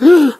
like,